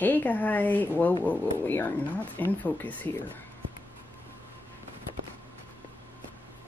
Hey guys, whoa, whoa, whoa, we are not in focus here.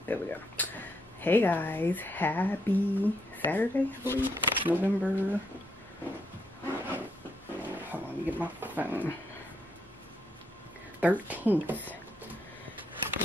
There we go. Hey guys, happy Saturday, I believe, November. Hold on, let me get my phone. 13th.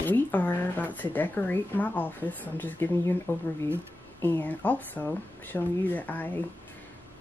We are about to decorate my office. I'm just giving you an overview and also showing you that I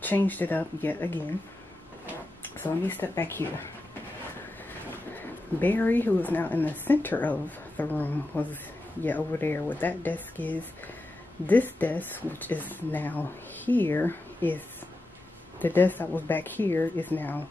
changed it up yet again. So let me step back here. Barry, who is now in the center of the room, was yeah over there where that desk is. This desk, which is now here, is the desk that was back here is now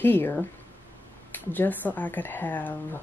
here. Just so I could have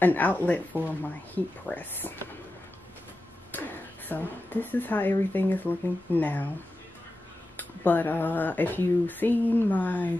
an outlet for my heat press. So this is how everything is looking now. But uh, if you've seen my,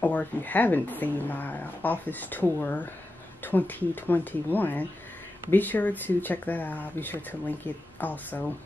or if you haven't seen my office tour 2021, be sure to check that out. I'll be sure to link it also.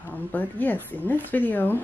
Um, but yes, in this video,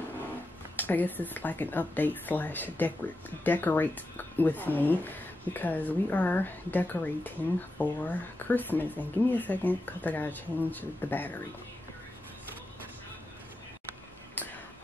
I guess it's like an update slash decorate, decorate with me because we are decorating for Christmas. And give me a second because I gotta change the battery.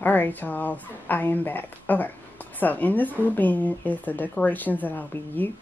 Alright y'all, I am back. Okay, so in this little bin is the decorations that I'll be you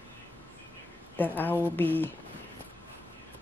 that I will be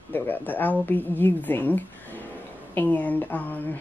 that I will be using. And um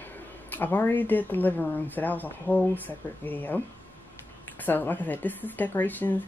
I've already did the living room, so that was a whole separate video. So like I said, this is decorations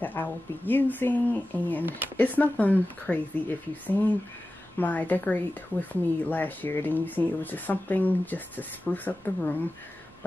that I will be using and it's nothing crazy. If you've seen my decorate with me last year, then you see it was just something just to spruce up the room.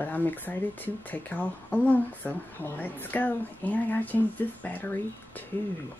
But I'm excited to take y'all along. So let's go. And I gotta change this battery too.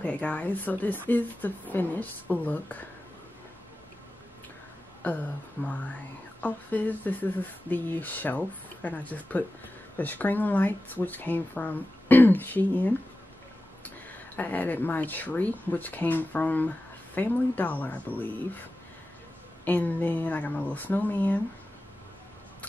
Okay guys, so this is the finished look of my office. This is the shelf and I just put the string lights which came from Shein. I added my tree which came from Family Dollar I believe. And then I got my little snowman.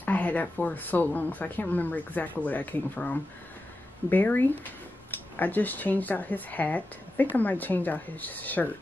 I had that for so long so I can't remember exactly where that came from. Barry, I just changed out his hat. I think I might change out his shirt.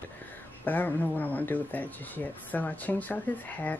But I don't know what I want to do with that just yet. So I changed out his hat.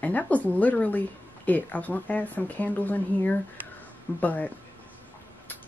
And that was literally it. I was going to add some candles in here. But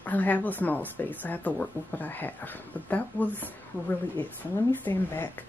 I have a small space. I have to work with what I have. But that was really it. So let me stand back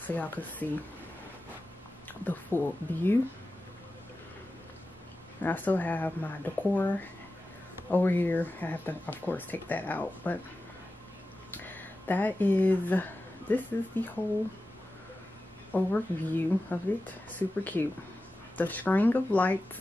so y'all can see the full view. I still have my decor over here. I have to, of course, take that out. But that is, this is the whole overview of it. Super cute. The string of lights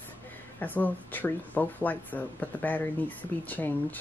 as well as the tree both lights up but the battery needs to be changed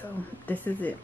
so this is it